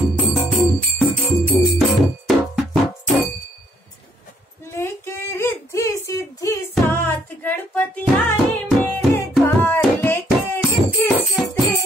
लेके रिद्धि सिद्धि साथ गणपति आए मेरे द्वार। लेके रिद्धि सिद्धि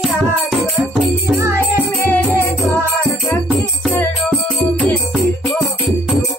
मेरे द्वार। रखी चरणों में सिर को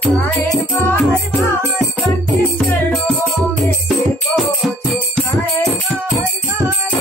बार बार। बार बार।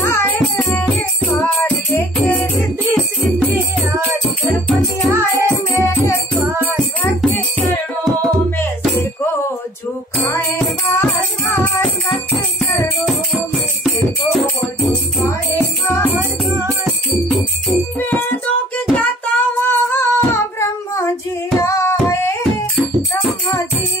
Thank you.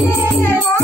करके वो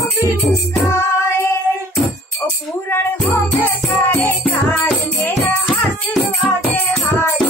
सारे काज मेरा आशीर्वाद आज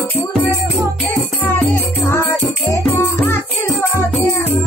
सारे काज मेरा आशीर्वाद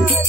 आज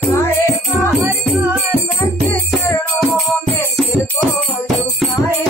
बार भक्त चरणों में सिर को झुकाए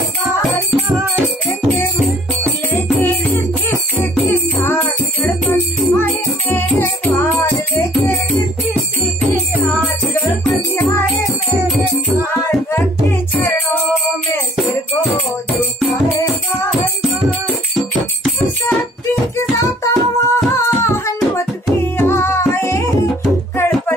झुकाए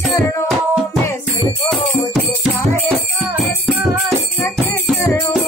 चरणों में से को बार भक्ति चरणों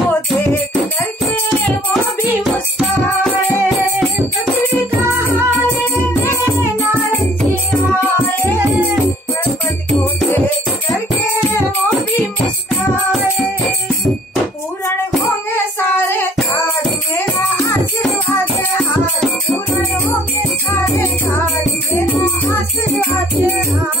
I see, I see,